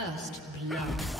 First blood.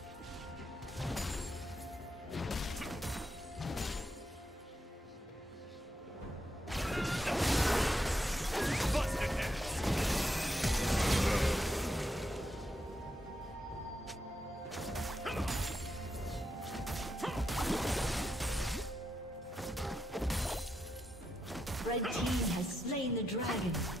The dragon.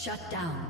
Shut down.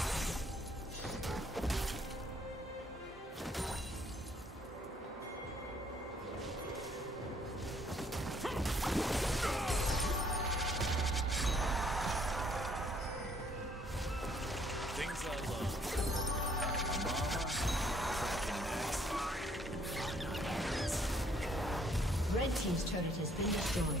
Team's turret has been destroyed.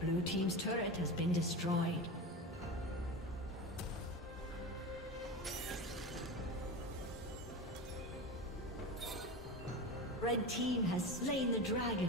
Blue team's turret has been destroyed. Red team has slain the dragon.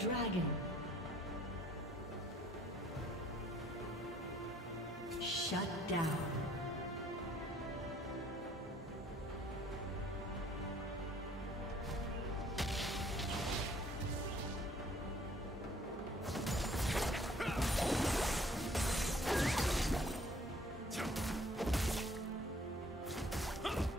Dragon.